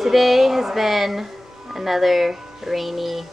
Today has been another rainy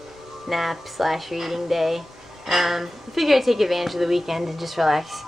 nap slash reading day. Um, I figured I'd take advantage of the weekend and just relax.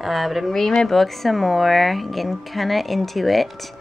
Uh, but I'm reading my book some more, getting kind of into it.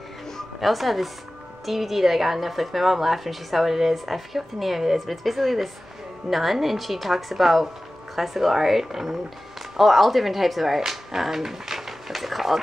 I also have this DVD that I got on Netflix. My mom laughed when she saw what it is. I forget what the name of it is, but it's basically this nun, and she talks about classical art and oh, all different types of art. Um, what's it called?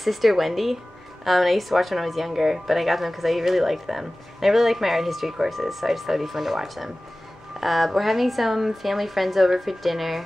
Sister Wendy. Um, and I used to watch when I was younger, but I got them because I really liked them. And I really like my art history courses, so I just thought it'd be fun to watch them. Uh, we're having some family friends over for dinner,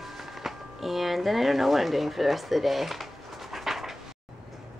and then I don't know what I'm doing for the rest of the day.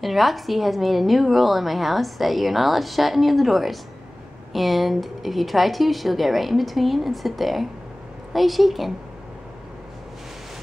And Roxy has made a new rule in my house that you're not allowed to shut any of the doors. And if you try to, she'll get right in between and sit there like shaking.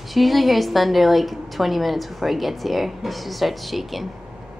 She usually hears thunder like 20 minutes before it gets here, and she starts shaking.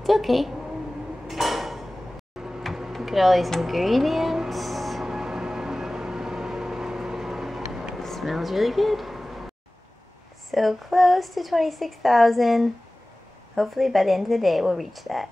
It's okay. Look at all these ingredients. Smells really good. So close to 26,000. Hopefully by the end of the day we'll reach that.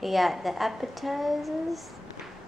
We got the appetizers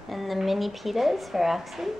and the mini pitas for Roxy.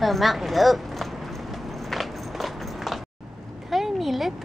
Oh, mountain goat.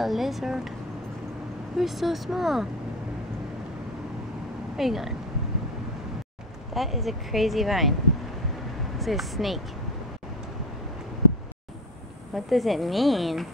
Little lizard. You're so small. Where you going? That is a crazy vine. It's a snake. What does it mean?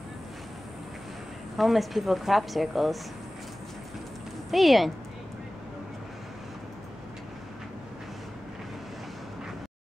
Homeless people crop circles. What are you doing?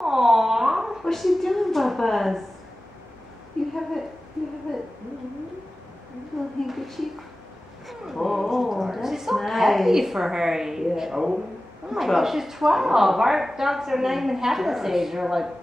Aww, what's she doing, Bubba's? You have it, you have it, mm-hmm. Little handkerchief. Oh, oh, oh, that's She's so nice. happy for her age. Yeah. Oh, Oh, oh my gosh, she's 12. Our dogs are not even half this age. They're like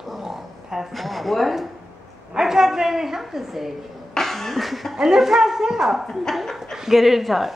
passed out. What? Our dogs aren't even half this age. and they're passed out. Get her to talk.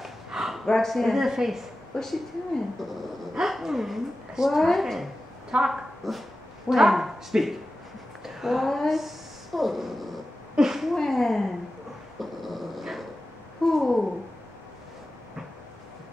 Roxanne. Look at Roxanne, the face. what's she doing? She's What? talking. Talk. When? Talk. speak. What? When?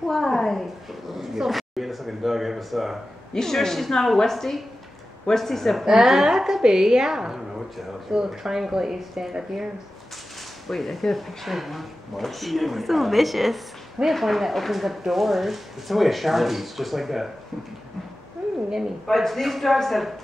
Why? Weirdest looking dog I ever saw. You sure she's not a Westie? Westie's a Uh, that could be, I yeah. don't know what the hell she The little was. triangle that you stand up here. Wait, I get a picture of one. What? So vicious. We have one that opens up doors. It's only a Shar-Pei's, just like that. Mm, yummy. But these dogs have.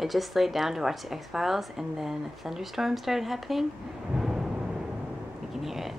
I just laid down to watch the X Files, and then a thunderstorm started happening. You can hear it.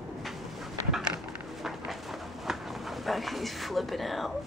Roxy's flipping out.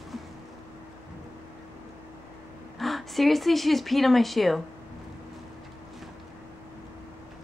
Seriously, she just peed on my shoe.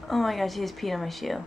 Oh my god, she just peed on my shoe.